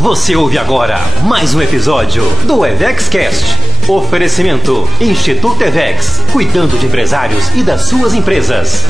Você ouve agora mais um episódio do EvexCast. Oferecimento Instituto Evex, cuidando de empresários e das suas empresas.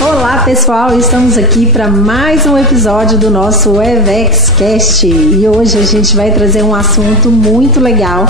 Olá pessoal, estamos aqui para mais um episódio do nosso EvexCast e hoje a gente vai trazer um assunto muito legal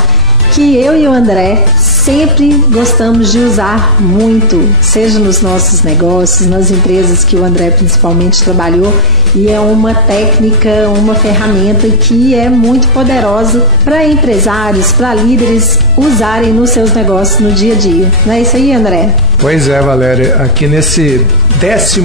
que eu e o André sempre gostamos de usar muito, seja nos nossos negócios, nas empresas que o André principalmente trabalhou, e é uma técnica, uma ferramenta que é muito poderosa para empresários, para líderes usarem nos seus negócios no dia a dia. Não é isso aí, André? Pois é, Valéria. Aqui nesse 12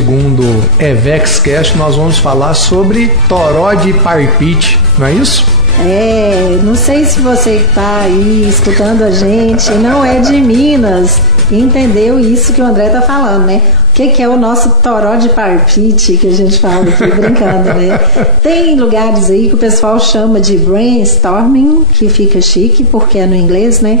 EvexCast nós vamos falar sobre toró de parpite, não é isso? É, não sei se você que está aí escutando a gente não é de Minas entendeu isso que o André está falando, né? O que, que, é o nosso toró de parpite que a gente fala aqui brincando, né? Tem lugares aí que o pessoal chama de brainstorming, que fica chique porque é no inglês, né?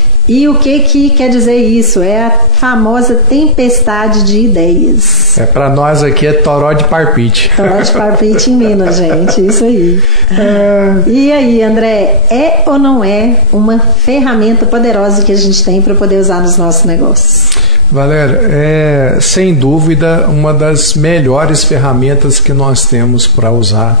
E o que que quer dizer isso? É a famosa tempestade de ideias. É para nós aqui é toró de parpite. Toró de parpite em Minas, gente, isso aí. É... E aí, André, é ou não é uma ferramenta poderosa que a gente tem para poder usar nos nossos negócios? Valéria, é sem dúvida uma das melhores ferramentas que nós temos para usar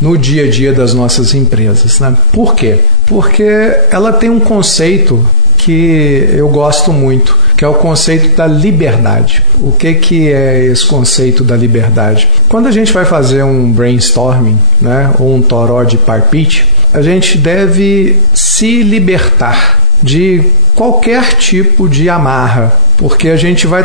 no dia a dia das nossas empresas. Né? Por quê? Porque ela tem um conceito que eu gosto muito, que é o conceito da liberdade. O que, que é esse conceito da liberdade? Quando a gente vai fazer um brainstorming, né, ou um toró de parpite, a gente deve se libertar de qualquer tipo de amarra, porque a gente vai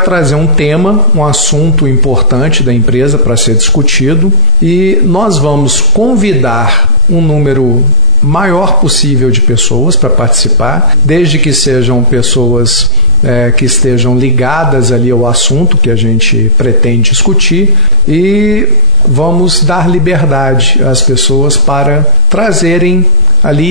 trazer um tema, um assunto importante da empresa para ser discutido e nós vamos convidar um número maior possível de pessoas para participar, desde que sejam pessoas é, que estejam ligadas ali ao assunto que a gente pretende discutir e vamos dar liberdade às pessoas para trazerem ali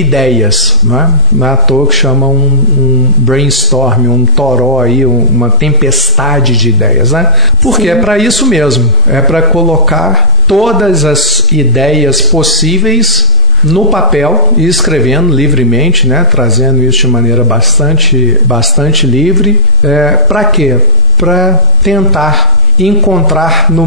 ideias, não é? Não é toa que chama um, um brainstorm, um toró aí, uma tempestade de ideias, né? Porque Sim. é para isso mesmo, é para colocar todas as ideias possíveis no papel e escrevendo livremente, né, trazendo isso de maneira bastante, bastante livre. É, Para quê? Para tentar encontrar no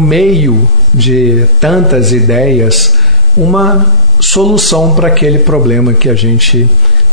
meio de tantas ideias uma solução para aquele problema que a gente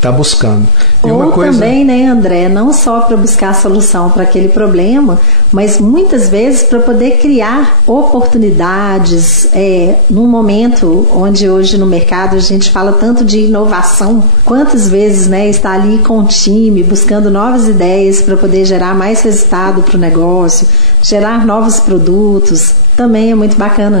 está buscando. E Ou coisa... também, né, André, não só para buscar solução para aquele problema, mas muitas vezes para poder criar oportunidades é, num momento onde hoje no mercado a gente fala tanto de inovação, quantas vezes né, está ali com o time buscando novas ideias para poder gerar mais resultado para o negócio, gerar novos produtos, também é muito bacana,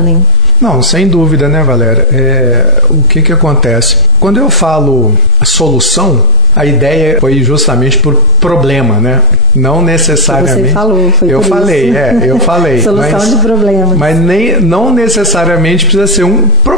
né? Não, sem dúvida, né, Valéria? É, o que, que acontece? Quando eu falo solução, a ideia foi justamente por problema, né? Não necessariamente. Você falou, foi Eu falei, isso. é, eu falei. Solução mas, de problema. Mas nem, não necessariamente precisa ser um problema,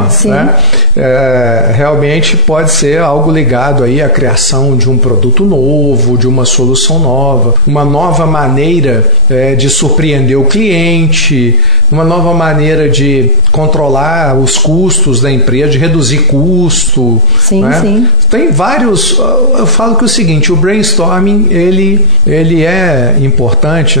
Sim. né? É, realmente pode ser algo ligado aí à criação de um produto novo, de uma solução nova, uma nova maneira é, de surpreender o cliente, uma nova maneira de controlar os custos da empresa, de reduzir custo. Sim, né? sim. Tem vários eu falo que é o seguinte, o brainstorming ele, ele é importante,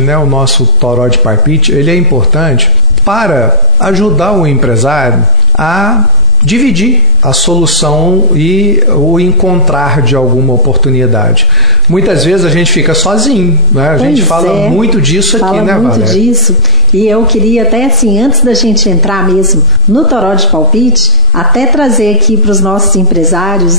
né? O nosso toró de parpite, ele é importante para ajudar o empresário a dividir a solução e o encontrar de alguma oportunidade. Muitas vezes a gente fica sozinho, né? A pois gente fala é, muito disso fala aqui, né, muito Valéria? disso. E eu queria até assim, antes da gente entrar mesmo no Toró de Palpite, até trazer aqui para os nossos empresários,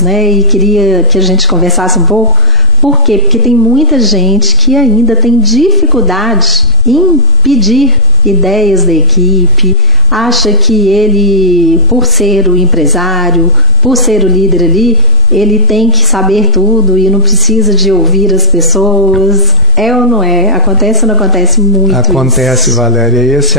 né? E queria que a gente conversasse um pouco. Por quê? Porque tem muita gente que ainda tem dificuldade em pedir ideias da equipe, acha que ele, por ser o empresário, por ser o líder ali, ele tem que saber tudo e não precisa de ouvir as pessoas. É ou não é? Acontece ou não acontece muito? Acontece, isso? Valéria. Esse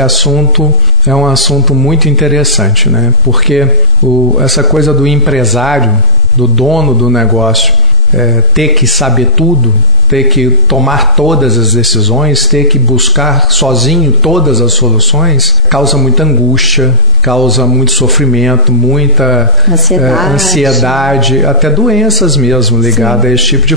assunto é um assunto muito interessante, né? Porque o, essa coisa do empresário, do dono do negócio, é, ter que saber tudo, ter que tomar todas as decisões, ter que buscar sozinho todas as soluções, causa muita angústia, causa muito sofrimento, muita ansiedade, é, ansiedade até doenças mesmo ligadas Sim. a esse tipo de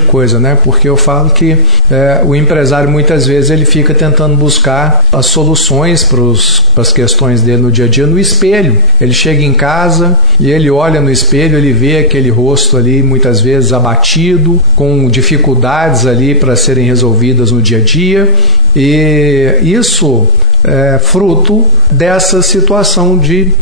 coisa, né? Porque eu falo que é, o empresário muitas vezes ele fica tentando buscar as soluções para as questões dele no dia a dia no espelho. Ele chega em casa e ele olha no espelho, ele vê aquele rosto ali muitas vezes abatido, com dificuldades ali para serem resolvidas no dia a dia, e isso é fruto dessa situação de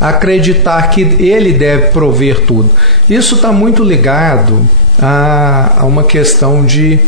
acreditar que ele deve prover tudo. Isso está muito ligado a, a, uma questão de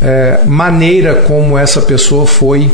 é, maneira como essa pessoa foi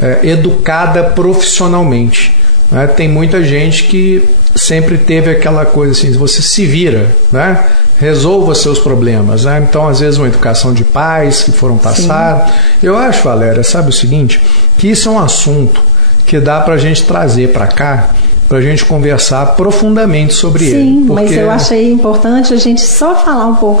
é, educada profissionalmente. Né? Tem muita gente que sempre teve aquela coisa assim, você se vira, né? Resolva seus problemas. Né? Então, às vezes, uma educação de pais que foram passados. Eu acho, Valéria, sabe o seguinte? Que isso é um assunto que dá para a gente trazer para cá para a gente conversar profundamente sobre Sim, ele. Sim, porque... mas eu achei importante a gente só falar um pouco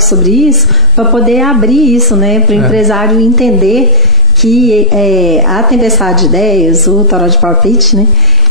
sobre isso para poder abrir isso, né, para o é. empresário entender que é, a tempestade de ideias, o Toró de Palpite, né,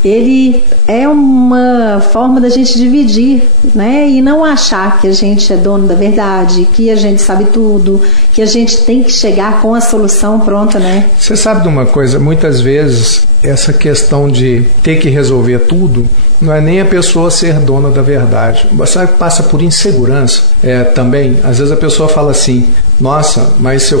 ele é uma forma da gente dividir, né? E não achar que a gente é dono da verdade, que a gente sabe tudo, que a gente tem que chegar com a solução pronta, né? Você sabe de uma coisa? Muitas vezes essa questão de ter que resolver tudo não é nem a pessoa ser dona da verdade. Você passa por insegurança é, também. Às vezes a pessoa fala assim: nossa, mas se eu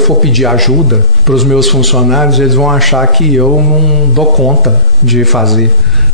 for pedir ajuda para os meus funcionários, eles vão achar que eu não dou conta de fazer.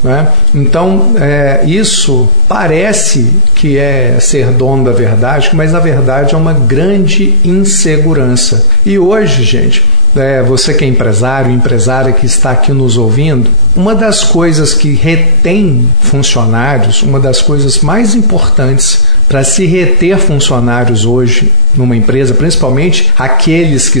Né? Então, é, isso parece que é ser dono da verdade, mas na verdade é uma grande insegurança. E hoje, gente, é, você que é empresário, empresária que está aqui nos ouvindo, uma das coisas que retém funcionários, uma das coisas mais importantes para se reter funcionários hoje numa empresa, principalmente aqueles que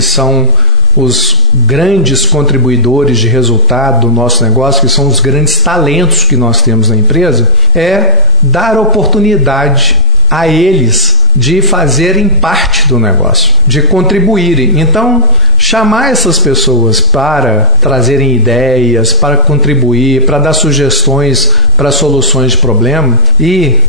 são os grandes contribuidores de resultado do nosso negócio, que são os grandes talentos que nós temos na empresa, é dar oportunidade a eles de fazerem parte do negócio, de contribuírem. Então, chamar essas pessoas para trazerem ideias, para contribuir, para dar sugestões para soluções de problema e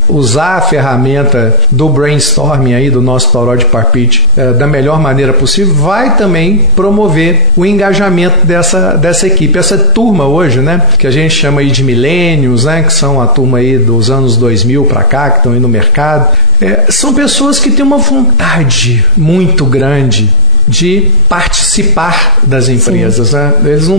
usar a ferramenta do brainstorming aí do nosso Toró de Parpite eh, da melhor maneira possível, vai também promover o engajamento dessa, dessa equipe, essa turma hoje, né, que a gente chama aí de milênios, né, que são a turma aí dos anos 2000 para cá, que estão aí no mercado, é, são pessoas que têm uma vontade muito grande de participar das empresas. Né? Eles não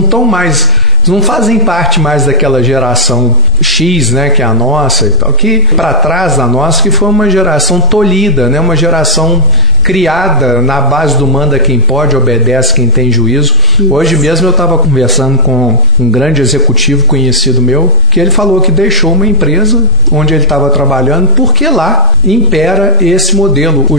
estão mais, não fazem parte mais daquela geração X, né, que é a nossa e tal, que para trás da nossa que foi uma geração tolhida, né, uma geração criada na base do manda quem pode, obedece quem tem juízo. Hoje mesmo eu estava conversando com um grande executivo conhecido meu, que ele falou que deixou uma empresa onde ele estava trabalhando porque lá impera esse modelo. O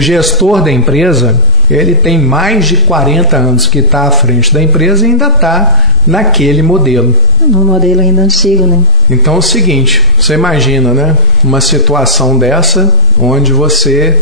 gestor da empresa ele tem mais de 40 anos que está à frente da empresa e ainda está naquele modelo. No modelo ainda antigo, né? Então é o seguinte, você imagina, né? Uma situação dessa onde você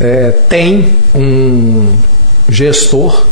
é, tem um gestor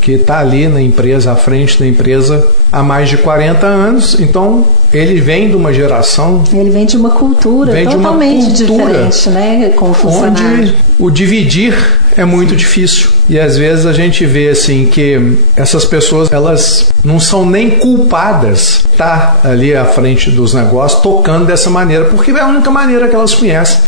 que está ali na empresa, à frente da empresa, há mais de 40 anos, então ele vem de uma geração. Ele vem de uma cultura totalmente de uma cultura diferente, né? Com onde o dividir é muito difícil. E às vezes a gente vê assim que essas pessoas elas não são nem culpadas tá ali à frente dos negócios tocando dessa maneira, porque é a única maneira que elas conhecem.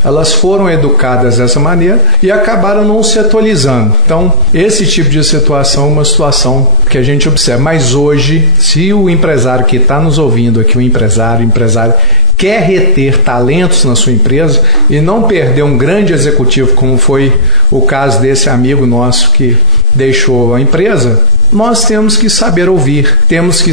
Elas foram educadas dessa maneira e acabaram não se atualizando. Então, esse tipo de situação é uma situação que a gente observa. Mas hoje, se o empresário que está nos ouvindo aqui, o empresário, empresário quer reter talentos na sua empresa e não perder um grande executivo, como foi o caso desse amigo nosso que deixou a empresa, nós temos que saber ouvir, temos que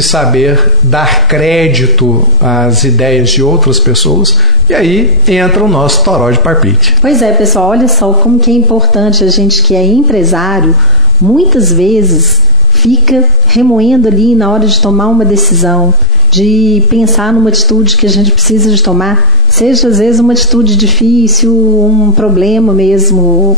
saber dar crédito às ideias de outras pessoas e aí entra o nosso toró de parpite. Pois é, pessoal, olha só como que é importante a gente que é empresário, muitas vezes fica remoendo ali na hora de tomar uma decisão de pensar numa atitude que a gente precisa de tomar, seja às vezes uma atitude difícil, um problema mesmo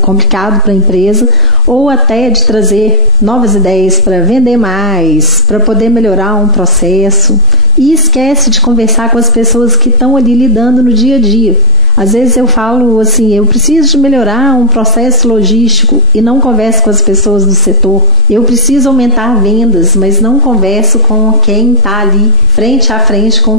complicado para a empresa, ou até de trazer novas ideias para vender mais, para poder melhorar um processo. E esquece de conversar com as pessoas que estão ali lidando no dia a dia. Às vezes eu falo assim, eu preciso de melhorar um processo logístico e não converso com as pessoas do setor. Eu preciso aumentar vendas, mas não converso com quem está ali frente a frente com o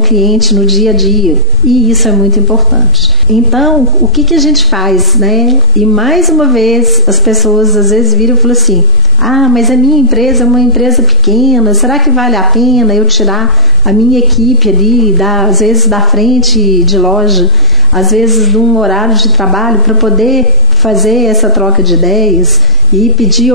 cliente no dia a dia. E isso é muito importante. Então, o que, que a gente faz, né? E mais uma vez, as pessoas às vezes viram e falam assim: ah, mas a minha empresa é uma empresa pequena, será que vale a pena eu tirar a minha equipe ali, da, às vezes da frente de loja, às vezes de um horário de trabalho para poder fazer essa troca de ideias e pedir a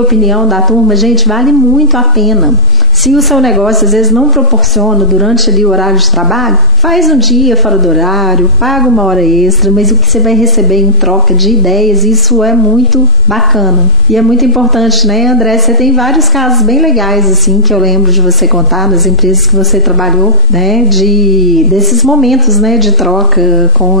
opinião da turma, gente, vale muito a pena. Se o seu negócio às vezes não proporciona durante ali o horário de trabalho, faz um dia fora do horário, paga uma hora extra, mas o que você vai receber em troca de ideias, isso é muito bacana. E é muito importante, né, André? Você tem vários casos bem legais, assim, que eu lembro de você contar nas empresas que você trabalhou, né, de, desses momentos, né, de troca com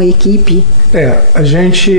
a equipe. É, a gente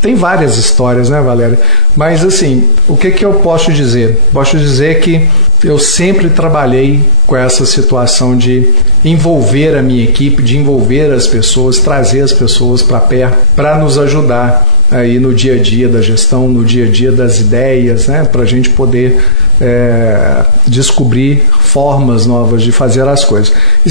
tem várias histórias, né, Valéria? Mas assim, o que, que eu posso dizer? Posso dizer que eu sempre trabalhei com essa situação de envolver a minha equipe, de envolver as pessoas, trazer as pessoas para perto, para nos ajudar aí no dia a dia da gestão, no dia a dia das ideias, né, para a gente poder é, descobrir formas novas de fazer as coisas. E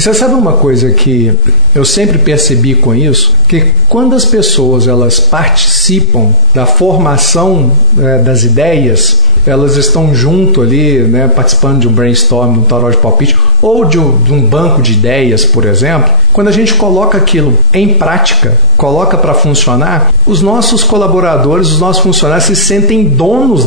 você sabe uma coisa que eu sempre percebi com isso, que quando as pessoas elas participam da formação é, das ideias, elas estão junto ali, né, participando de um brainstorm, de um tarot de palpite, ou de um, de um banco de ideias, por exemplo, quando a gente coloca aquilo em prática, coloca para funcionar, os nossos colaboradores, os nossos funcionários se sentem donos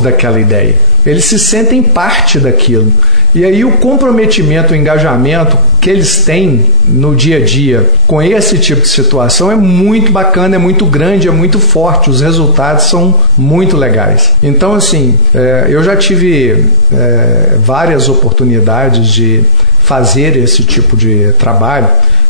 daquela ideia. Eles se sentem parte daquilo. E aí o comprometimento, o engajamento que eles têm no dia a dia com esse tipo de situação é muito bacana, é muito grande, é muito forte. Os resultados são muito legais. Então, assim, é, eu já tive é, várias oportunidades de fazer esse tipo de trabalho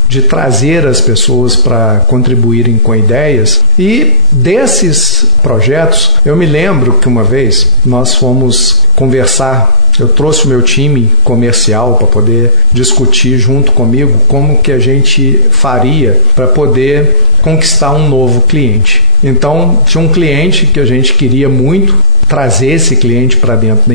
de trazer as pessoas para contribuírem com ideias. E desses projetos, eu me lembro que uma vez nós fomos conversar eu trouxe o meu time comercial para poder discutir junto comigo como que a gente faria para poder conquistar um novo cliente. Então, tinha um cliente que a gente queria muito, trazer esse cliente para dentro da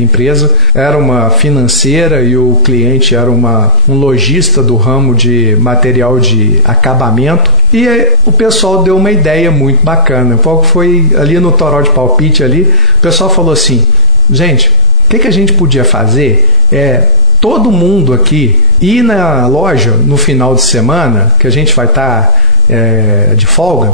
empresa. Era uma financeira e o cliente era uma, um lojista do ramo de material de acabamento. E o pessoal deu uma ideia muito bacana. Qual foi ali no Toró de Palpite ali? O pessoal falou assim: gente, o que, que a gente podia fazer é todo mundo aqui ir na loja no final de semana, que a gente vai estar tá, é, de folga,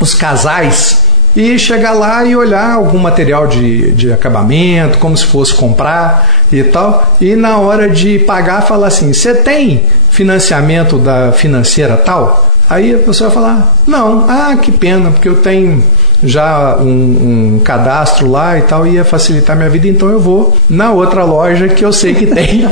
os casais e chegar lá e olhar algum material de, de acabamento, como se fosse comprar e tal, e na hora de pagar falar assim: você tem financiamento da financeira tal? Aí a pessoa vai falar: não, ah, que pena, porque eu tenho já um, um, cadastro lá e tal, ia facilitar minha vida, então eu vou na outra loja que eu sei que tem.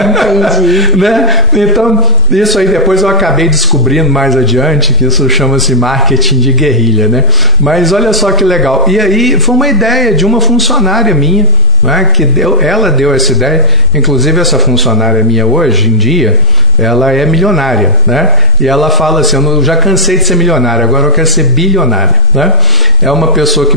Entendi. né? Então, isso aí depois eu acabei descobrindo mais adiante, que isso chama-se marketing de guerrilha, né? Mas olha só que legal. E aí foi uma ideia de uma funcionária minha né, que deu, ela deu essa ideia, inclusive essa funcionária minha hoje em dia, ela é milionária, né? E ela fala assim, eu já cansei de ser milionária, agora eu quero ser bilionária, né? É uma pessoa que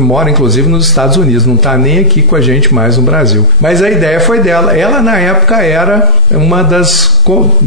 mora inclusive nos Estados Unidos, não está nem aqui com a gente mais no Brasil. Mas a ideia foi dela. Ela na época era uma das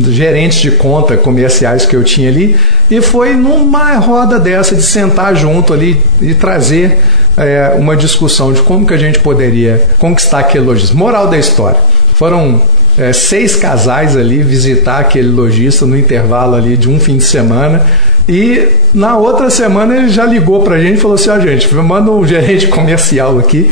gerentes de conta comerciais que eu tinha ali e foi numa roda dessa de sentar junto ali e trazer é, uma discussão de como que a gente poderia conquistar aquele lojista. Moral da história. Foram é, seis casais ali visitar aquele lojista no intervalo ali de um fim de semana E na outra semana ele já ligou pra gente e falou assim: ó, oh, gente, manda um gerente comercial aqui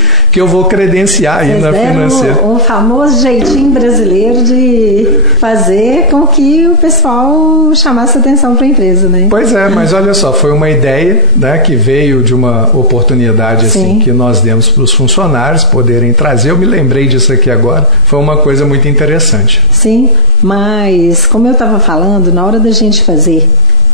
que eu vou credenciar aí Vocês na financeira. O, o famoso jeitinho brasileiro de fazer com que o pessoal chamasse atenção para a empresa, né? Pois é, mas olha só, foi uma ideia né, que veio de uma oportunidade assim que nós demos para os funcionários poderem trazer. Eu me lembrei disso aqui agora. Foi uma coisa muito interessante. Sim, mas como eu estava falando, na hora da gente fazer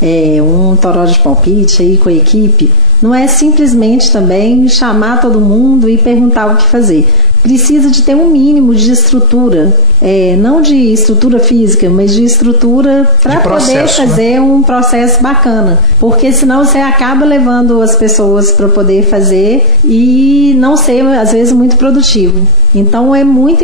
é, um toró de palpite aí com a equipe, não é simplesmente também chamar todo mundo e perguntar o que fazer. Precisa de ter um mínimo de estrutura, é, não de estrutura física, mas de estrutura para poder né? fazer né? um processo bacana. Porque senão você acaba levando as pessoas para poder fazer e não ser, às vezes, muito produtivo. Então é muito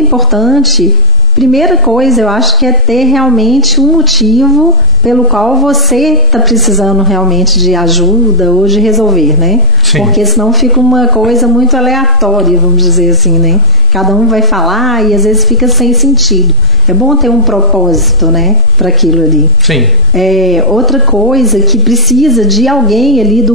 importante Primeira coisa, eu acho que é ter realmente um motivo pelo qual você está precisando realmente de ajuda ou de resolver, né? Sim. Porque senão fica uma coisa muito aleatória, vamos dizer assim, né? Cada um vai falar e às vezes fica sem sentido. É bom ter um propósito, né, para aquilo ali. Sim. É, outra coisa que precisa de alguém ali do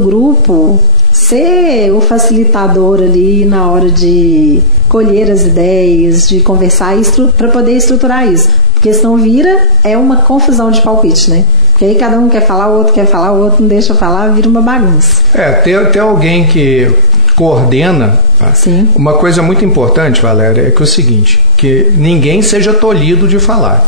grupo ser o facilitador ali na hora de colher as ideias, de conversar para poder estruturar isso. Porque senão vira é uma confusão de palpite, né? Porque aí cada um quer falar, o outro quer falar, o outro não deixa falar, vira uma bagunça. É, ter, ter alguém que coordena. Tá? Sim. Uma coisa muito importante, Valéria, é que é o seguinte, que ninguém seja tolhido de falar.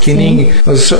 Que ninguém,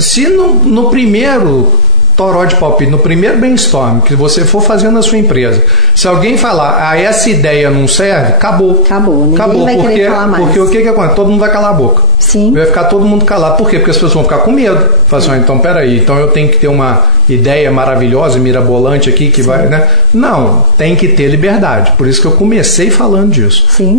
se no, no primeiro toró de palpite, no primeiro brainstorm que você for fazer na sua empresa, se alguém falar, ah, essa ideia não serve, acabou. Acabou, ninguém acabou, vai porque, querer falar mais. Porque o que, que acontece? Todo mundo vai calar a boca. Sim. Vai ficar todo mundo calado. Por quê? Porque as pessoas vão ficar com medo. Falar assim, ah, então peraí, então eu tenho que ter uma ideia maravilhosa, mirabolante aqui que Sim. vai, né? Não, tem que ter liberdade. Por isso que eu comecei falando disso. Sim,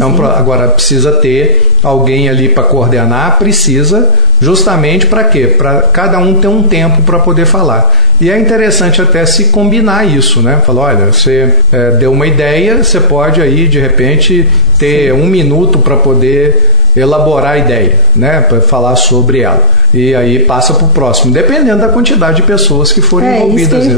é um, sim. Agora precisa ter alguém ali para coordenar, precisa justamente para quê? Para cada um ter um tempo para poder falar. E é interessante até se combinar isso, né? Falar, olha, você é, deu uma ideia, você pode aí de repente ter Sim. um minuto para poder elaborar a ideia, né, para falar sobre ela. E aí passa para o próximo, dependendo da quantidade de pessoas que forem é, envolvidas. Isso que eu ia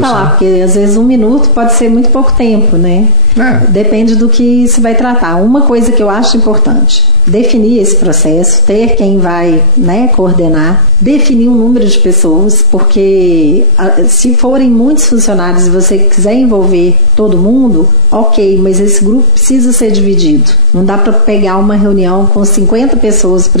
falar, né? porque às vezes um minuto pode ser muito pouco tempo, né? É. Depende do que se vai tratar. Uma coisa que eu acho importante, definir esse processo, ter quem vai né, coordenar, definir um número de pessoas, porque se forem muitos funcionários e você quiser envolver todo mundo, ok, mas esse grupo precisa ser dividido. Não dá para pegar uma reunião com 50 pessoas, por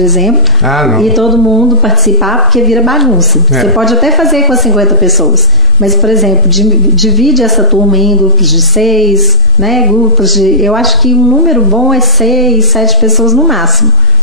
exemplo, ah, e todo mundo participar, porque vira bagunça. É. Você pode até fazer com as 50 pessoas, mas, por exemplo, divide essa turma em grupos de seis, né, grupos de. Eu acho que um número bom é seis, sete pessoas no máximo,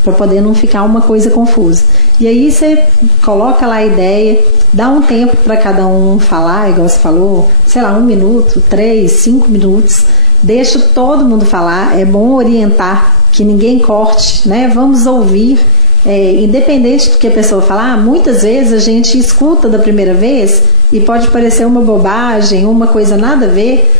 para poder não ficar uma coisa confusa. E aí você coloca lá a ideia, dá um tempo para cada um falar, igual você falou, sei lá, um minuto, três, cinco minutos deixa todo mundo falar, é bom orientar que ninguém corte, né? Vamos ouvir, é, independente do que a pessoa falar, muitas vezes a gente escuta da primeira vez e pode parecer uma bobagem, uma coisa nada a ver,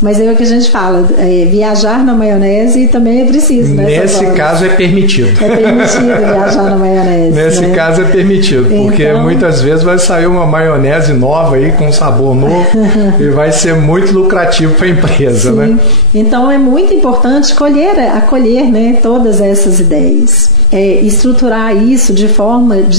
mas é o que a gente fala, é, viajar na maionese também é preciso, né? Nesse caso é permitido. É permitido viajar na maionese. Nesse né? caso é permitido, porque então... muitas vezes vai sair uma maionese nova aí com sabor novo e vai ser muito lucrativo para a empresa, Sim. né? Então é muito importante colher, acolher, né, todas essas ideias. É, estruturar isso de forma de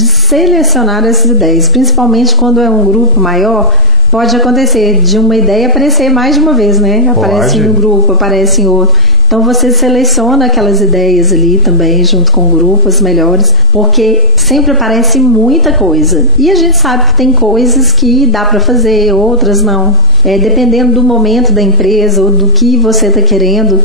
selecionar essas ideias, principalmente quando é um grupo maior pode acontecer de uma ideia aparecer mais de uma vez, né? Aparece em um grupo, aparece em outro. Então você seleciona aquelas ideias ali também, junto com grupos melhores, porque sempre aparece muita coisa. E a gente sabe que tem coisas que dá para fazer, outras não. É, dependendo do momento da empresa ou do que você está querendo,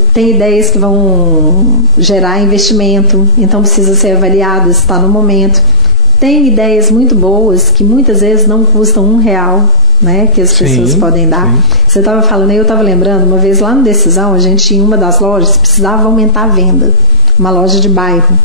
tem ideias que vão gerar investimento, então precisa ser avaliado se está no momento. Tem ideias muito boas que muitas vezes não custam um real, né, que as pessoas sim, podem dar. Sim. Você estava falando, eu estava lembrando, uma vez lá no Decisão, a gente em uma das lojas precisava aumentar a venda, uma loja de bairro.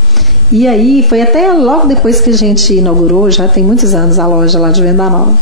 E aí foi até logo depois que a gente inaugurou, já tem muitos anos a loja lá de Venda Nova.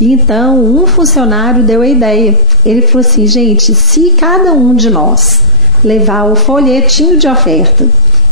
E então um funcionário deu a ideia. Ele falou assim, gente, se cada um de nós levar o folhetinho de oferta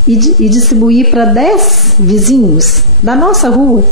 e, e distribuir para 10 vizinhos da nossa rua,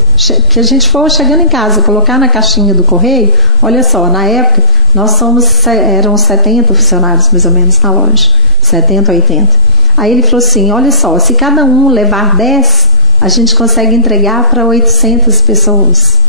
que a gente for chegando em casa, colocar na caixinha do correio, olha só, na época nós somos, eram 70 funcionários mais ou menos na loja, 70, 80. Aí ele falou assim, olha só, se cada um levar 10, a gente consegue entregar para 800 pessoas.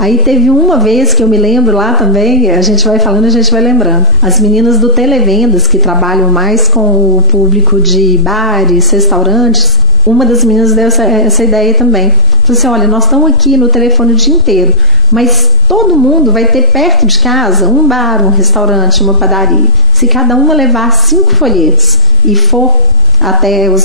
Aí teve uma vez que eu me lembro lá também, a gente vai falando, a gente vai lembrando. As meninas do Televendas, que trabalham mais com o público de bares, restaurantes, uma das meninas deu essa, essa ideia também. Falou assim: olha, nós estamos aqui no telefone o dia inteiro, mas todo mundo vai ter perto de casa um bar, um restaurante, uma padaria. Se cada uma levar cinco folhetos e for até os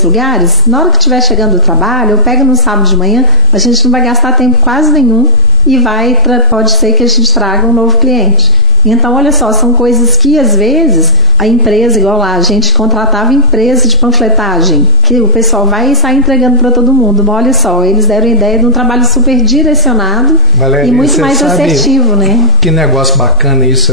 lugares, na hora que estiver chegando do trabalho, eu pego no sábado de manhã, a gente não vai gastar tempo quase nenhum e vai pode ser que a gente traga um novo cliente. Então, olha só, são coisas que às vezes a empresa, igual lá, a gente contratava empresa de panfletagem, que o pessoal vai e sai entregando para todo mundo. Mas olha só, eles deram ideia de um trabalho super direcionado Valéria, e muito mais assertivo, né? Que negócio bacana isso que você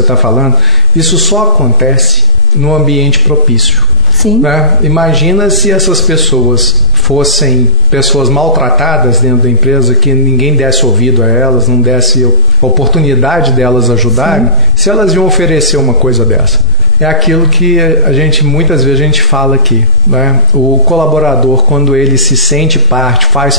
está falando. Isso só acontece no ambiente propício. Sim. Né? Imagina se essas pessoas fossem pessoas maltratadas dentro da empresa, que ninguém desse ouvido a elas, não desse oportunidade delas ajudarem, Sim. se elas iam oferecer uma coisa dessa. É aquilo que a gente muitas vezes a gente fala aqui, né? O colaborador quando ele se sente parte, faz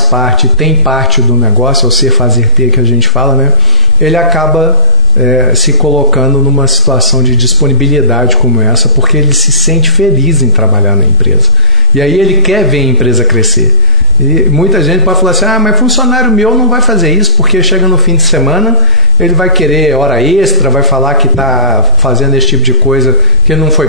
parte, tem parte do negócio, é o ser fazer ter que a gente fala, né? Ele acaba é, se colocando numa situação de disponibilidade como essa, porque ele se sente feliz em trabalhar na empresa. E aí ele quer ver a empresa crescer. E muita gente pode falar assim: ah, mas funcionário meu não vai fazer isso porque chega no fim de semana, ele vai querer hora extra, vai falar que está fazendo esse tipo de coisa que não foi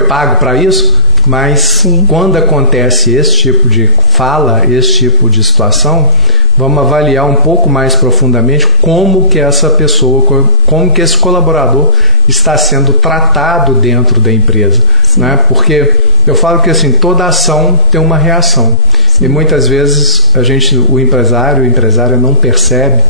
pago para isso. Mas Sim. quando acontece esse tipo de fala, esse tipo de situação, vamos avaliar um pouco mais profundamente como que essa pessoa, como que esse colaborador está sendo tratado dentro da empresa, né? Porque eu falo que assim toda ação tem uma reação Sim. e muitas vezes a gente, o empresário, o empresária não percebe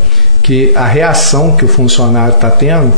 que a reação que o funcionário está tendo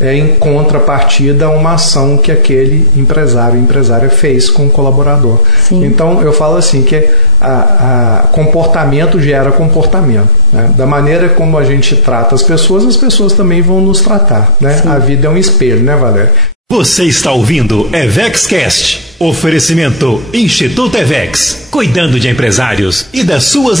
é, em contrapartida a uma ação que aquele empresário, empresária fez com o colaborador. Sim. Então eu falo assim que a, a comportamento gera comportamento. Né? Da maneira como a gente trata as pessoas, as pessoas também vão nos tratar. Né? A vida é um espelho, né, Valéria? Você está ouvindo EvexCast. Oferecimento Instituto Evex, cuidando de empresários e das suas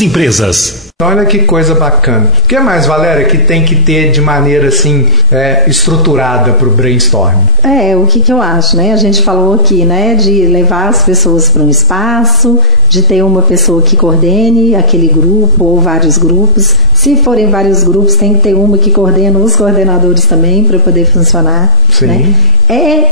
empresas. Olha que coisa bacana. O que mais, Valéria, que tem que ter de maneira assim é, estruturada para o brainstorm? É, o que, que eu acho, né? A gente falou aqui, né, de levar as pessoas para um espaço, de ter uma pessoa que coordene aquele grupo ou vários grupos. Se forem vários grupos, tem que ter uma que coordena os coordenadores também para poder funcionar. Sim. Né? É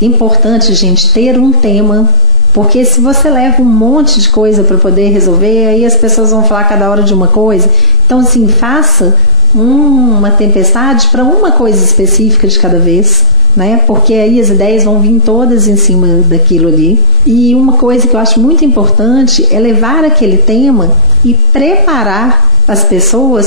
importante, gente, ter um tema porque se você leva um monte de coisa para poder resolver, aí as pessoas vão falar cada hora de uma coisa. Então, assim, faça uma tempestade para uma coisa específica de cada vez. Né? Porque aí as ideias vão vir todas em cima daquilo ali. E uma coisa que eu acho muito importante é levar aquele tema e preparar as pessoas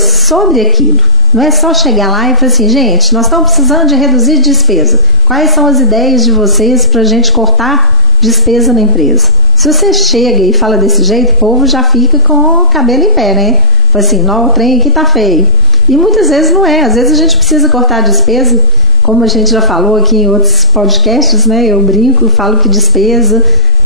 sobre aquilo. Não é só chegar lá e falar assim, gente, nós estamos precisando de reduzir despesa. Quais são as ideias de vocês para a gente cortar despesa na empresa. Se você chega e fala desse jeito, o povo já fica com o cabelo em pé, né? Fala assim, não, o trem aqui tá feio. E muitas vezes não é. Às vezes a gente precisa cortar a despesa, como a gente já falou aqui em outros podcasts, né? Eu brinco, falo que despesa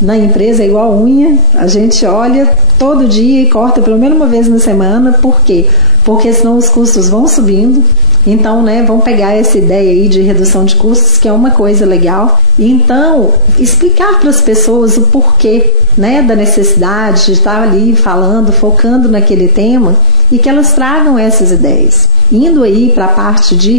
na empresa é igual unha. A gente olha todo dia e corta pelo menos uma vez na semana. Por quê? Porque senão os custos vão subindo então, né, vamos pegar essa ideia aí de redução de custos, que é uma coisa legal. Então, explicar para as pessoas o porquê, né, da necessidade de estar ali falando, focando naquele tema e que elas tragam essas ideias. Indo aí para a parte de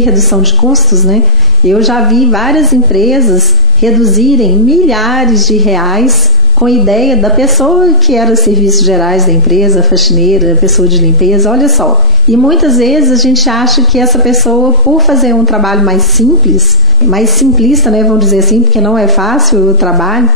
redução de custos, né, eu já vi várias empresas reduzirem milhares de reais com a ideia da pessoa que era serviços gerais da empresa, faxineira, pessoa de limpeza, olha só. E muitas vezes a gente acha que essa pessoa, por fazer um trabalho mais simples, mais simplista, né, vamos dizer assim, porque não é fácil o trabalho,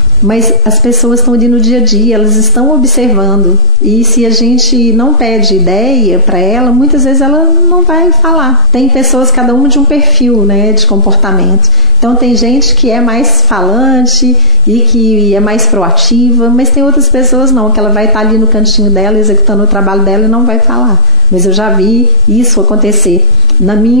mas as pessoas estão ali no dia a dia, elas estão observando. E se a gente não pede ideia para ela, muitas vezes ela não vai falar. Tem pessoas, cada uma de um perfil né, de comportamento. Então, tem gente que é mais falante e que é mais proativa, mas tem outras pessoas não, que ela vai estar ali no cantinho dela, executando o trabalho dela e não vai falar. Mas eu já vi isso acontecer. Na minha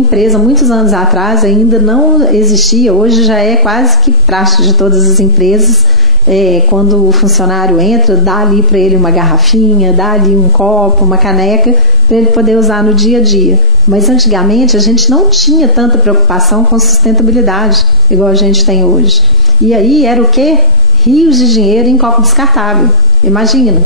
empresa, muitos anos atrás, ainda não existia, hoje já é quase que prática de todas as empresas. É, quando o funcionário entra, dá ali para ele uma garrafinha, dá ali um copo, uma caneca, para ele poder usar no dia a dia. Mas antigamente a gente não tinha tanta preocupação com sustentabilidade, igual a gente tem hoje. E aí era o que? Rios de dinheiro em copo descartável. Imagina,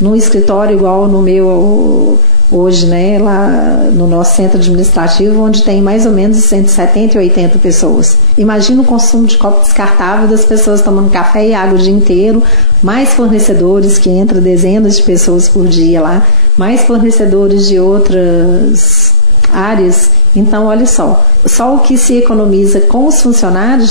num escritório igual no meu hoje, né, lá no nosso centro administrativo, onde tem mais ou menos 170 e 80 pessoas. Imagina o consumo de copo descartável das pessoas tomando café e água o dia inteiro, mais fornecedores que entra dezenas de pessoas por dia lá, mais fornecedores de outras áreas. Então, olha só, só o que se economiza com os funcionários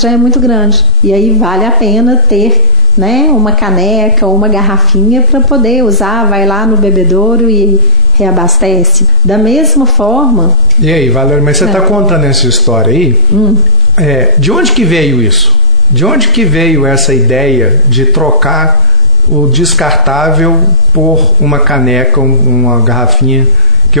já é muito grande. E aí vale a pena ter né, uma caneca ou uma garrafinha para poder usar, vai lá no bebedouro e reabastece. Da mesma forma. E aí, Valéria, mas você está é. contando essa história aí? Hum. É, de onde que veio isso? De onde que veio essa ideia de trocar o descartável por uma caneca, uma garrafinha? Que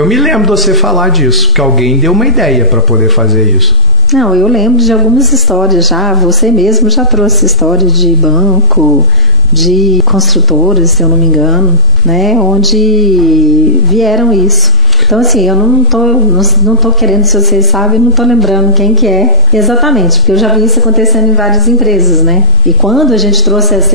eu me lembro de você falar disso, que alguém deu uma ideia para poder fazer isso. Não, eu lembro de algumas histórias já. Você mesmo já trouxe história de banco, de construtoras, se eu não me engano, né, onde vieram isso. Então, assim, eu não tô, não, não tô querendo, se vocês sabem, não tô lembrando quem que é exatamente, porque eu já vi isso acontecendo em várias empresas, né? E quando a gente trouxe essa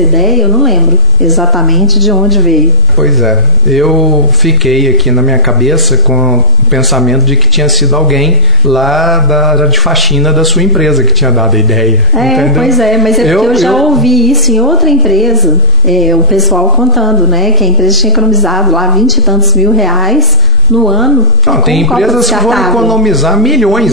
ideia, eu não lembro exatamente de onde veio. Pois é, eu fiquei aqui na minha cabeça com o pensamento de que tinha sido alguém lá da de faxina da sua empresa que tinha dado a ideia. É, entendeu? pois é, mas é porque eu, eu já eu... ouvi isso em outra empresa, é, o pessoal contando, né, que a empresa tinha economizado lá vinte e tantos mil reais no ano. Não, tem empresas que vão economizar milhões,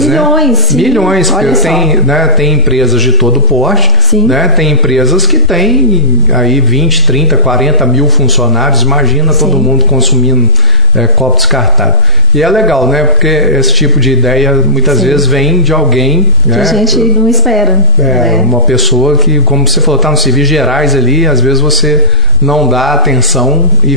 milhões né? Sim. Milhões, porque tem, né, tem empresas de todo porte, sim. né? Tem empresas que têm aí 20, 30, 40 mil funcionários, imagina sim. todo mundo consumindo é, copo descartável. E é legal, né? Porque esse tipo de ideia muitas sim. vezes vem de alguém. Que né? a gente não espera. É, né? uma pessoa que, como você falou, está nos civis gerais ali, às vezes você não dá atenção e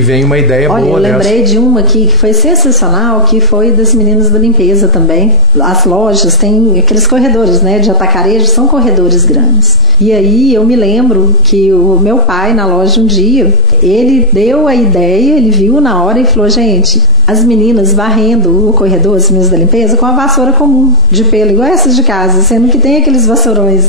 vem uma ideia Olha, boa. Eu lembrei dessa. de uma aqui que foi sensacional, que foi das meninas da limpeza também. As lojas têm aqueles corredores, né, de atacarejo, são corredores grandes. E aí eu me lembro que o meu pai na loja um dia, ele deu a ideia, ele viu na hora e falou: "Gente, as meninas varrendo o corredor, as meninas da limpeza, com a vassoura comum de pelo, igual essas de casa, sendo que tem aqueles vassourões,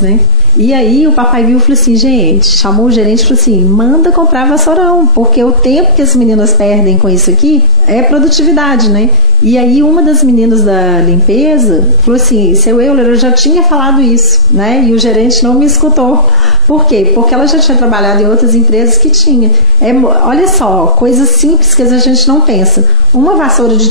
né? E aí o papai viu e falou assim, gente, chamou o gerente e falou assim, manda comprar vassourão, porque o tempo que as meninas perdem com isso aqui é produtividade, né? E aí uma das meninas da limpeza falou assim, seu Euler, eu já tinha falado isso, né? E o gerente não me escutou. Por quê? Porque ela já tinha trabalhado em outras empresas que tinha. É, olha só, coisas simples que a gente não pensa. Uma vassoura de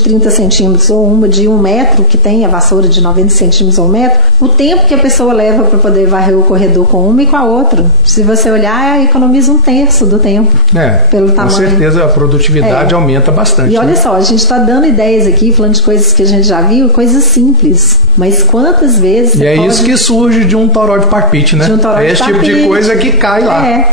30 centímetros ou uma de um metro, que tem a vassoura de 90 centímetros ou um metro, o tempo que a pessoa leva para poder varrer o corredor com uma e com a outra. Se você olhar, economiza um terço do tempo. É, pelo tamanho. Com certeza a produtividade é. aumenta bastante. E olha né? só, a gente está dando ideias aqui, falando de coisas que a gente já viu, coisas simples. Mas quantas vezes. E é pode... isso que surge de um toró de parpite, né? De um toró é esse de tipo de coisa que cai lá. É.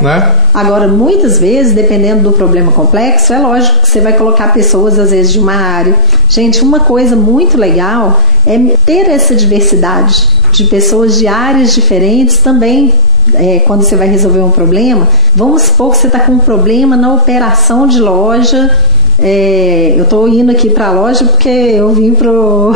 Né? Agora, muitas vezes, dependendo do problema complexo, é lógico que você vai colocar pessoas, às vezes, de uma área. Gente, uma coisa muito legal é ter essa diversidade de pessoas de áreas diferentes também é, quando você vai resolver um problema, vamos supor que você está com um problema na operação de loja é, eu estou indo aqui para a loja porque eu vim para o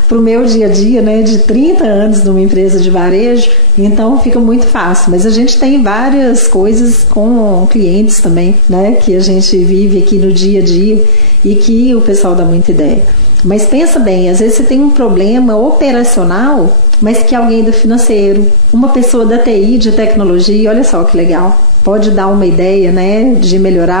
meu dia a dia, né, de 30 anos numa empresa de varejo, então fica muito fácil. Mas a gente tem várias coisas com clientes também, né, que a gente vive aqui no dia a dia e que o pessoal dá muita ideia. Mas pensa bem, às vezes você tem um problema operacional, mas que alguém do financeiro, uma pessoa da TI, de tecnologia, olha só que legal pode dar uma ideia, né, de melhorar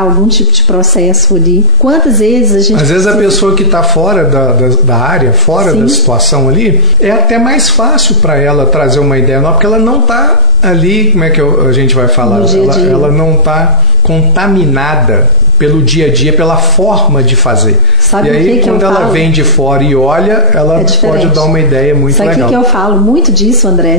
algum tipo de processo ali. Quantas vezes a gente. Às vezes a pessoa que está fora da, da, da, área, fora Sim. da situação ali, é até mais fácil para ela trazer uma ideia nova, porque ela não está ali, como é que a gente vai falar? Ela, ela não está contaminada pelo dia a dia, pela forma de fazer. Sabe e aí, que que quando ela falo? vem de fora e olha, ela É pode dar uma ideia muito Sabe legal. Sabe o que eu falo muito disso, André?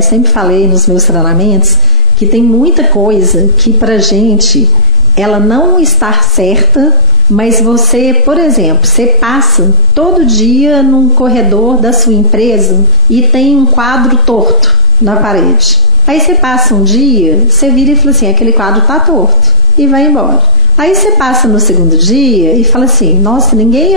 Sempre falei nos meus treinamentos que tem muita coisa que pra gente ela não está certa, mas você, por exemplo, você passa todo dia num corredor da sua empresa e tem um quadro torto na parede. Aí você passa um dia, você vira e fala assim: aquele quadro tá torto e vai embora. Aí você passa no segundo dia e fala assim: nossa, ninguém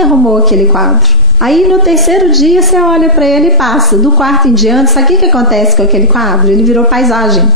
arrumou aquele quadro. Aí no terceiro dia você olha para ele e passa. Do quarto em diante, sabe o que, que acontece com aquele quadro? Ele virou paisagem.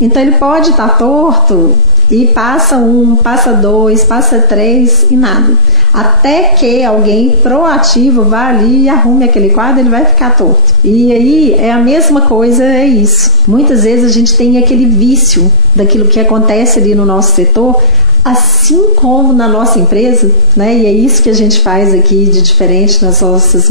Então ele pode estar tá torto e passa um, passa dois, passa três e nada. Até que alguém proativo vá ali e arrume aquele quadro, ele vai ficar torto. E aí é a mesma coisa, é isso. Muitas vezes a gente tem aquele vício daquilo que acontece ali no nosso setor, assim como na nossa empresa, né? E é isso que a gente faz aqui de diferente nas nossas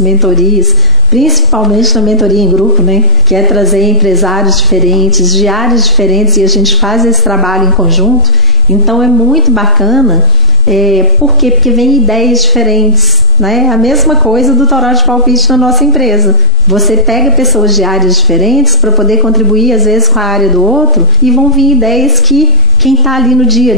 mentorias, principalmente na mentoria em grupo, né? Que é trazer empresários diferentes, de áreas diferentes e a gente faz esse trabalho em conjunto. Então é muito bacana. É, por quê? Porque vem ideias diferentes, né? A mesma coisa do toró de palpite na nossa empresa. Você pega pessoas de áreas diferentes para poder contribuir às vezes com a área do outro e vão vir ideias que quem está ali no dia a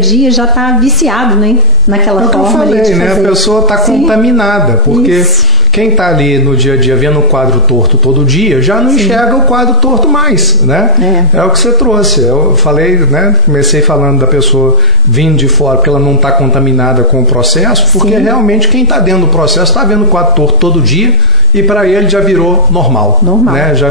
dia já está viciado, né? Naquela é forma eu falei, né? A pessoa está contaminada, porque Isso. quem está ali no dia a dia vendo o quadro torto todo dia já não Sim. enxerga o quadro torto mais, né? É. o que você trouxe. Eu falei, né? Comecei falando da pessoa vindo de fora porque ela não está contaminada com o processo, porque Sim. realmente quem está dentro do processo está vendo o quadro torto todo dia e para ele já virou normal, Normal. né? Já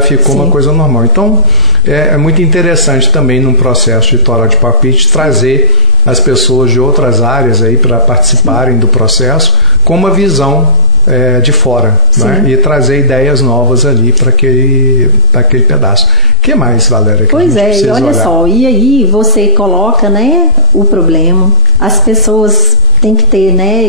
ficou Sim. uma coisa normal. Então é, é muito interessante também num processo de Toró de Palpite trazer as pessoas de outras áreas aí para participarem do processo com uma visão é, de fora né? Sim. e trazer ideias novas ali para aquele, pra aquele pedaço. O que mais, Valéria? Que Pois é, e olha olhar? só, e aí você coloca, né, o problema. As pessoas têm que ter, né,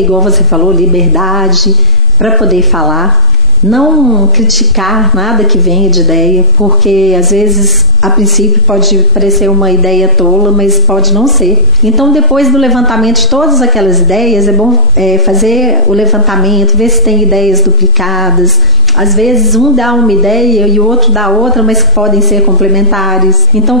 igual você falou, liberdade para poder falar. Não criticar nada que venha de ideia, porque às vezes a princípio pode parecer uma ideia tola, mas pode não ser. Então, depois do levantamento de todas aquelas ideias, é bom é, fazer o levantamento, ver se tem ideias duplicadas, às vezes um dá uma ideia e o outro dá outra, mas podem ser complementares. Então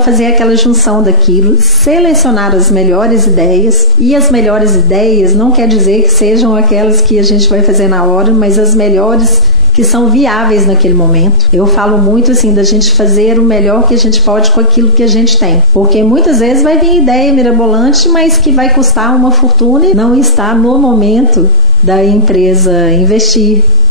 fazer aquela junção daquilo, selecionar as melhores ideias e as melhores ideias não quer dizer que sejam aquelas que a gente vai fazer na hora, mas as melhores que são viáveis naquele momento. Eu falo muito assim da gente fazer o melhor que a gente pode com aquilo que a gente tem, porque muitas vezes vai vir ideia mirabolante, mas que vai custar uma fortuna e não está no momento da empresa investir.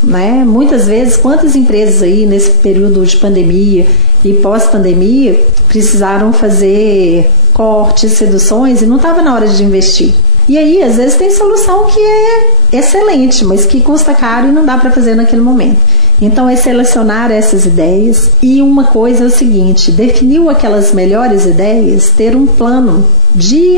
Né? Muitas vezes, quantas empresas aí nesse período de pandemia e pós-pandemia precisaram fazer cortes, reduções e não estava na hora de investir. E aí, às vezes, tem solução que é excelente, mas que custa caro e não dá para fazer naquele momento. Então, é selecionar essas ideias. E uma coisa é o seguinte: definiu aquelas melhores ideias, ter um plano de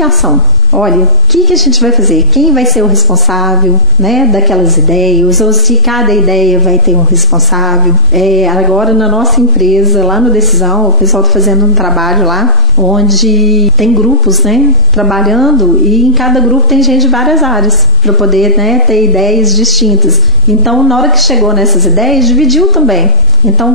ação. Olha, o que, que a gente vai fazer? Quem vai ser o responsável né, daquelas ideias? Ou se cada ideia vai ter um responsável? É, agora, na nossa empresa, lá no Decisão, o pessoal está fazendo um trabalho lá onde tem grupos né, trabalhando e em cada grupo tem gente de várias áreas para poder né, ter ideias distintas. Então, na hora que chegou nessas ideias, dividiu também. Então,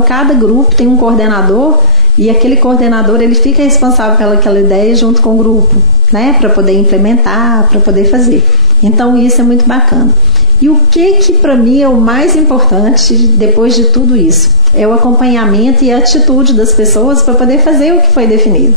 cada grupo tem um coordenador e aquele coordenador ele fica responsável pelaquela ideia junto com o grupo, né, para poder implementar, para poder fazer. Então isso é muito bacana. E o que que para mim é o mais importante depois de tudo isso? É o acompanhamento e a atitude das pessoas para poder fazer o que foi definido.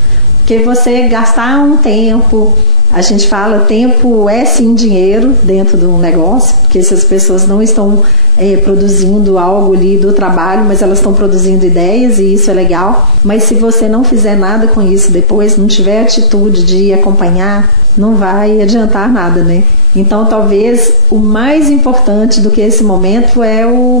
Porque você gastar um tempo, a gente fala tempo é sim dinheiro dentro do negócio, porque se as pessoas não estão é, produzindo algo ali do trabalho, mas elas estão produzindo ideias e isso é legal. Mas se você não fizer nada com isso depois, não tiver atitude de acompanhar, não vai adiantar nada, né? Então talvez o mais importante do que esse momento é o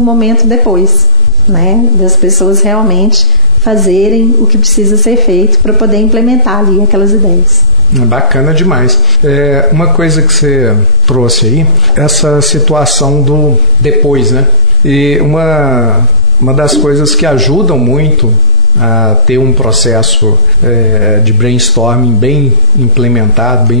momento depois, né? Das pessoas realmente fazerem o que precisa ser feito para poder implementar ali aquelas ideias. Bacana demais. É, uma coisa que você trouxe aí, essa situação do depois, né? E uma, uma das coisas que ajudam muito a ter um processo é, de brainstorming bem implementado, bem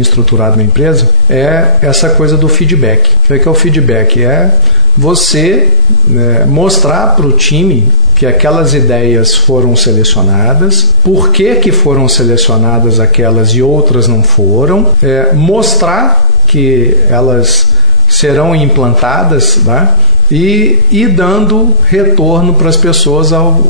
estruturado na empresa, é essa coisa do feedback. O que é o feedback? É você é, mostrar para o time que aquelas ideias foram selecionadas, por que, que foram selecionadas aquelas e outras não foram, é, mostrar que elas serão implantadas, né? e ir dando retorno para as pessoas ao,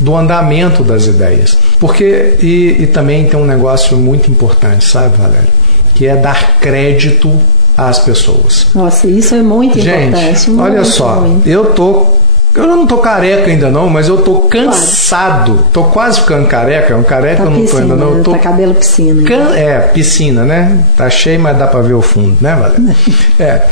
do andamento das ideias. Porque, e, e também tem um negócio muito importante, sabe, Valéria? Que é dar crédito às pessoas. Nossa, isso é muito Gente, importante. Muito, olha só, muito. eu tô eu não tô careca ainda não, mas eu tô cansado. Tô quase ficando careca. Um careca tá eu não piscina, tô ainda não. Tô tá cabelo piscina. can... É, piscina, né? Tá cheio, mas dá para ver o fundo, né, Valéria? é.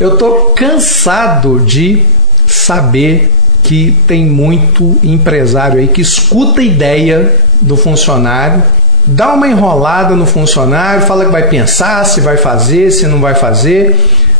Eu tô cansado de saber que tem muito empresário aí que escuta a ideia do funcionário, dá uma enrolada no funcionário, fala que vai pensar se vai fazer, se não vai fazer.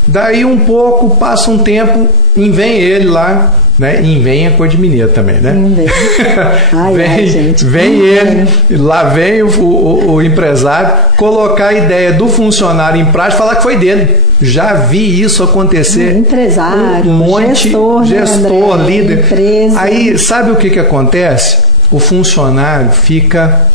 Daí um pouco, passa um tempo, e vem ele lá né? E vem a cor de mineiro também, né? Vem. Ai, vem, ai, gente. vem ele, lá vem o, o, o, empresário colocar a ideia do funcionário em prática e falar que foi dele. Já vi isso acontecer. Empresário, um monte, gestor, gestor né, André, líder. Empresa. Aí, sabe o que, que acontece? O funcionário fica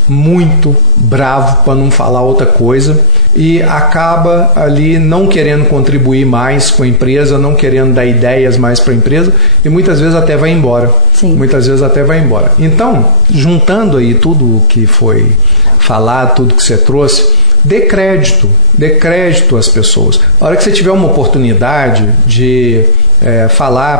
muito bravo, para não falar outra coisa, e acaba ali não querendo contribuir mais com a empresa, não querendo dar ideias mais para a empresa, e muitas vezes até vai embora. Sim. Muitas vezes até vai embora. Então, juntando aí tudo o que foi falado, tudo que você trouxe, dê crédito, dê crédito às pessoas. A hora que você tiver uma oportunidade de é, falar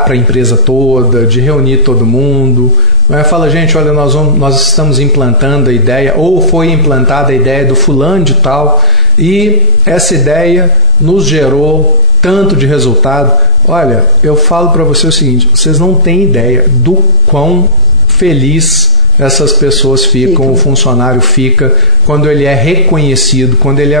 para a empresa toda, de reunir todo mundo, né? fala, gente, olha, nós, vamos, nós estamos implantando a ideia, ou foi implantada a ideia do fulano de tal, e essa ideia nos gerou tanto de resultado. Olha, eu falo para você o seguinte: vocês não têm ideia do quão feliz essas pessoas ficam, o funcionário fica, quando ele é reconhecido, quando ele é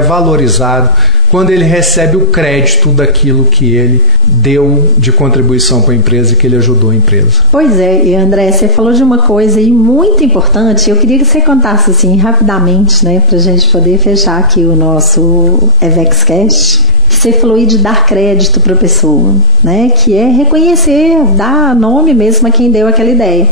valorizado, quando ele recebe o crédito daquilo que ele deu de contribuição para a empresa e que ele ajudou a empresa. Pois é, e André, você falou de uma coisa aí muito importante. Eu queria que você contasse assim rapidamente, né, para a gente poder fechar aqui o nosso EvexCast você falou aí de dar crédito para a pessoa, né? Que é reconhecer, dar nome mesmo a quem deu aquela ideia.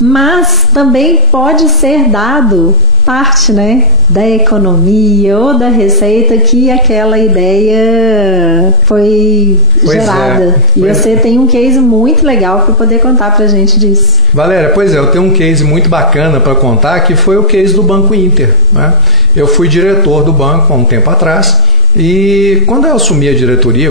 Mas também pode ser dado parte, né, da economia ou da receita que aquela ideia foi Pois é, gerada. e pois você tem um case muito legal para poder contar pra gente disso. Valéria, pois é, eu tenho um case muito bacana para contar que foi o case do Banco Inter. Né? Eu fui diretor do banco há um tempo atrás e quando eu assumi a diretoria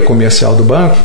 comercial do banco,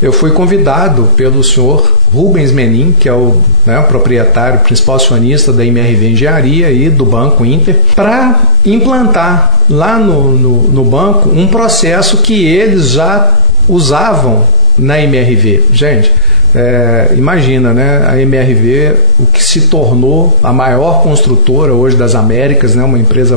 eu fui convidado pelo senhor Rubens Menin, que é o né, proprietário, principal acionista da MRV Engenharia e do Banco Inter, para implantar lá no, no, no banco um processo que eles já usavam na MRV. Gente, é, imagina, né? A MRV, o que se tornou a maior construtora hoje das Américas, né? Uma empresa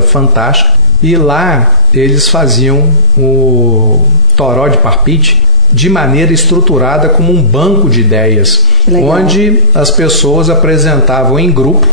fantástica. E lá eles faziam o Toró de Parpite de maneira estruturada como um banco de ideias, onde as pessoas apresentavam em grupo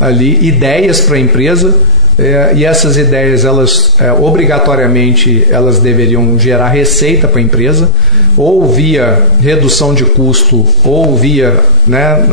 ali ideias para a empresa é, e essas ideias elas é, obrigatoriamente elas deveriam gerar receita para a empresa ou via redução de custo ou via né,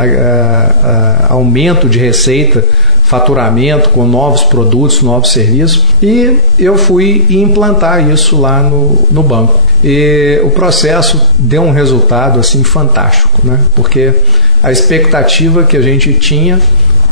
aumento de receita faturamento com novos produtos, novos serviços e eu fui implantar isso lá no, no banco. E o processo deu um resultado assim fantástico, né? Porque a expectativa que a gente tinha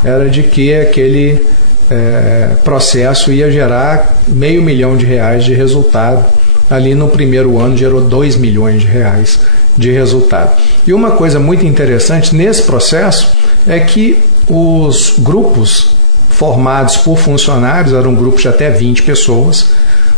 era de que aquele é, processo ia gerar meio milhão de reais de resultado. Ali no primeiro ano gerou 2 milhões de reais de resultado. E uma coisa muito interessante nesse processo é que os grupos formados por funcionários, eram grupos de até 20 pessoas,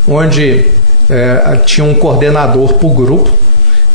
onde é, tinha um coordenador por grupo.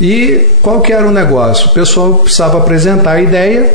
E qual que era o negócio? O pessoal precisava apresentar a ideia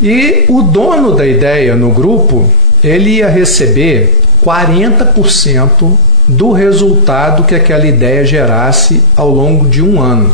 e o dono da ideia no grupo, ele ia receber 40% do resultado que aquela ideia gerasse ao longo de um ano.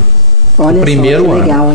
Olha o primeiro só, ano. legal?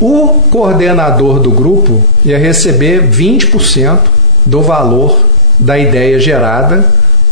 O coordenador do grupo ia receber 20% do valor da ideia gerada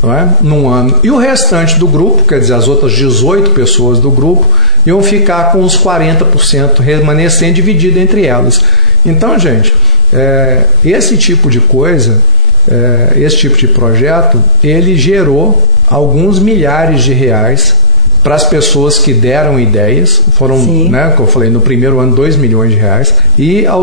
não é? num ano. E o restante do grupo, quer dizer, as outras 18 pessoas do grupo, iam ficar com os 40% remanescente dividido entre elas. Então, gente, é, esse tipo de coisa, é, esse tipo de projeto, ele gerou alguns milhares de reais para as pessoas que deram ideias, foram, Sim. né, como eu falei, no primeiro ano 2 milhões de reais, e ao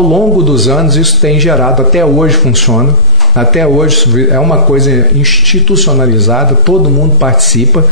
longo dos anos isso tem gerado, até hoje funciona, até hoje é uma coisa institucionalizada, todo mundo participa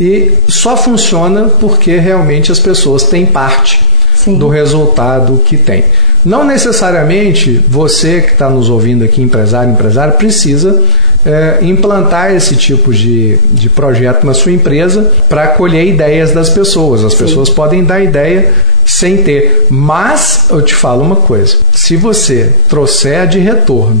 e só funciona porque realmente as pessoas têm parte Sim. do resultado que tem. Não necessariamente você que está nos ouvindo aqui, empresário, empresário, precisa é, implantar esse tipo de, de projeto na sua empresa para colher ideias das pessoas. As Sim. pessoas podem dar ideia sem ter. Mas eu te falo uma coisa: se você trouxer de retorno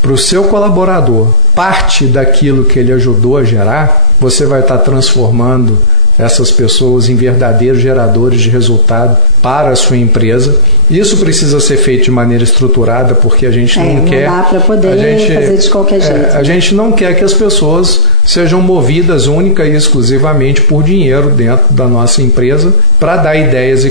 para o seu colaborador parte daquilo que ele ajudou a gerar, você vai estar transformando essas pessoas em verdadeiros geradores de resultado para a sua empresa. Isso precisa ser feito de maneira estruturada, porque a gente É, não, não quer. dá pra poder a gente, fazer de qualquer é, jeito. a gente não quer que as pessoas sejam movidas única e exclusivamente por dinheiro dentro da nossa empresa para dar ideias e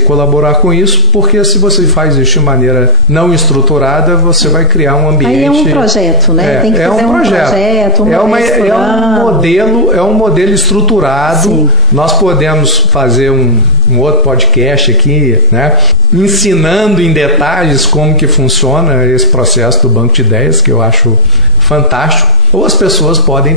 colaborar com isso, porque se você faz isso de maneira não estruturada, você vai criar um ambiente. Aí é um projeto, né? É, Tem que é fazer um um projeto. projeto, um é, uma, é um modelo, é um modelo estruturado. Sim. Nós podemos fazer um, um outro podcast aqui, né? Ensinando em detalhes como que funciona esse processo do banco de ideias, que eu acho fantástico. Ou as pessoas podem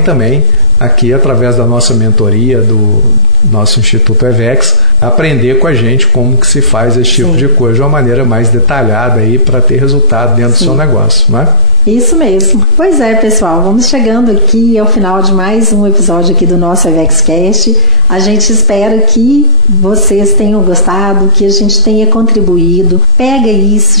também, aqui através da nossa mentoria do nosso Instituto EVEX, aprender com a gente como que se faz esse tipo Sim. de coisa de uma maneira mais detalhada aí para ter resultado dentro do Sim. seu negócio, né? Isso mesmo. Pois é, pessoal, vamos chegando aqui ao final de mais um episódio aqui do nosso EvexCast. A gente espera que vocês tenham gostado, que a gente tenha contribuído. Pega isso,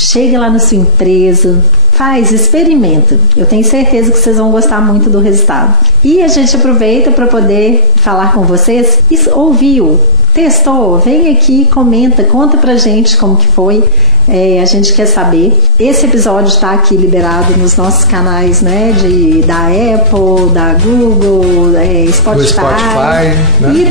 chega lá na sua empresa, faz, experimenta. Eu tenho certeza que vocês vão gostar muito do resultado. E a gente aproveita para poder falar com vocês. Isso, ouviu? Testou? Vem aqui, comenta, conta pra gente como que foi. É, a gente quer saber. Esse episódio está aqui liberado nos nossos canais, né? De, da Apple, da Google, é, Spotify. Spotify, né? E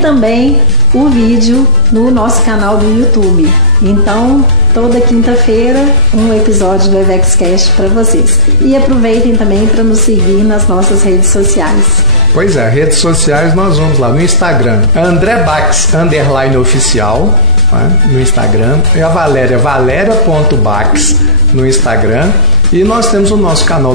também o vídeo no nosso canal do YouTube. Então, toda quinta-feira, um episódio do EvexCast para vocês. E aproveitem também para nos seguir nas nossas redes sociais. Pois é, redes sociais nós vamos lá no Instagram, André Bax, underline oficial, né, no Instagram, e a Valéria, valéria.bax no Instagram, e nós temos o nosso canal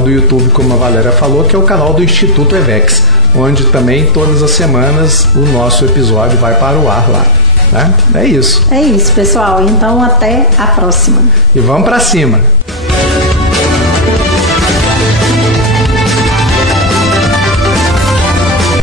do YouTube, como a Valéria falou, que é o canal do Instituto Evex, onde também todas as semanas o nosso episódio vai para o ar lá. Né? É isso. É isso, pessoal. Então, até a próxima. E vamos para cima.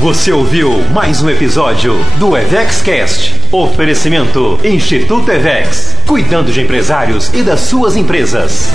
Você ouviu mais um episódio do EvexCast. Oferecimento Instituto Evex. Cuidando de empresários e das suas empresas.